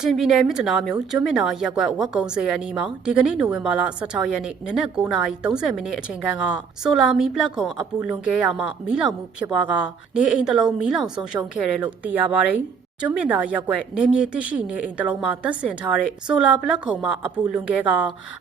ချင်ပြည်နယ်မြစ်တနာမြို့ကျွန်းမြင့်နာရက်ကွက်ဝက်ကုံစေအနီးမှာဒီကနေ့နိုဝင်ဘာလ16ရက်နေ့နနက်9:30မိနစ်အချိန်ခန့်ကဆိုလာမီပလက်ခုံအပူလွန်ကဲရာမှမီးလောင်မှုဖြစ်ပွားကနေအိမ်တစ်လုံးမီးလောင်ဆုံးရှုံးခဲ့တယ်လို့သိရပါတယ်။ကျွန်းမြင့်သာရက်ကွက်နေမြေတရှိနေအိမ်တစ်လုံးမှာတပ်ဆင်ထားတဲ့ဆိုလာပလက်ခုံမှာအပူလွန်ကဲက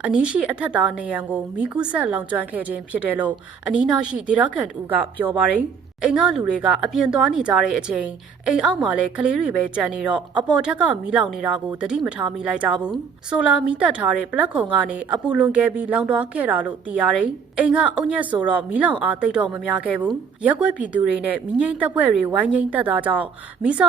အနီးရှိအထက်သားနေရန်ကိုမီးကူးဆက်လောင်ကျွမ်းခဲ့ခြင်းဖြစ်တယ်လို့အနီးနားရှိဒေသခံတူကပြောပါတယ်။ အိမ်ကလူတွေကအပြင်သွားနေကြတဲ့အချိန်အိမ်အောက်မှာလည်းကလေးတွေပဲကြံနေတော့အပေါ်ထက်ကမီးလောင်နေတာကိုတတိမထားမိလိုက်ကြဘူးဆိုလာမီးတက်ထားတဲ့ပလက်ခုံကနေအပူလွန်ကဲပြီးလောင်သွားခဲ့တာလို့သိရတယ်အိမ်ကအုံညက်ဆိုတော့မီးလောင်အားတိတ်တော့မများခဲ့ဘူးရက်ွက်ပြည်သူတွေနဲ့မိငိမ့်တပ်ဖွဲ့တွေဝိုင်းငိမ့်တက်တာကြောင့်မီးစ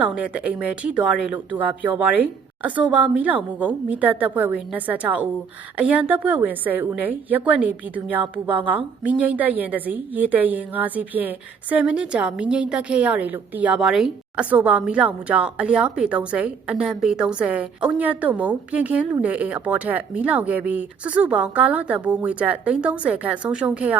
လောင်တဲ့တအိမ်ပဲထိသွားတယ်လို့သူကပြောပါတယ် အဆိုပါမီးလောင်မှုကိုမိသက်တပ်ဖွဲ့ဝင်26ဦးအရန်တပ်ဖွဲ့ဝင်10ဦးနဲ့ရက်ကွက်နေပြည်သူများပူးပေါင်းကမိငိမ့်တပ်ရင်တစီရေတဲရင်5စီးဖြင့်10မိနစ်ကြာမိငိမ့်တက်ခဲ့ရတယ်လို့သိရပါတယ်။အဆိုပါမီးလောင်မှုကြောင့်အလျားပေ30အနံပေ30အုံညက်သွတ်မုံပြင်ခင်းလူနေအိမ်အပေါ်ထက်မီးလောင်ခဲ့ပြီးစုစုပေါင်းကာလတန်ဖိုးငွေကျပ်330ခန့်ဆုံးရှုံးခဲ့ရ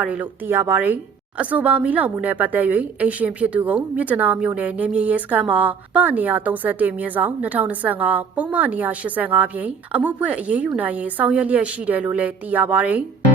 တယ်လို့သိရပါတယ်။ အဆိုပါမီးလောင်မှုနဲ့ပတ်သက်၍အိမ်ရှင်ဖြစ်သူကိုမြစ်တနာမြို့နယ်နေမြေရဲစခန်းမှာပနေရ31မြင်းဆောင်2025ပုံမှန်နေရ85ဖြင့်အမှုဖွင့်အရေးယူနိုင်ရေးဆောင်ရွက်လျက်ရှိတယ်လို့လည်းသိရပါဗျ